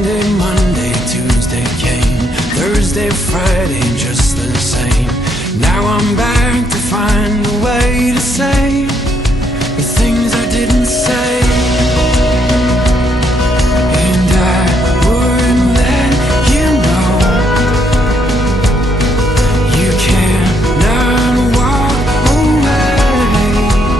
Sunday, Monday, Tuesday came, Thursday, Friday,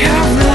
have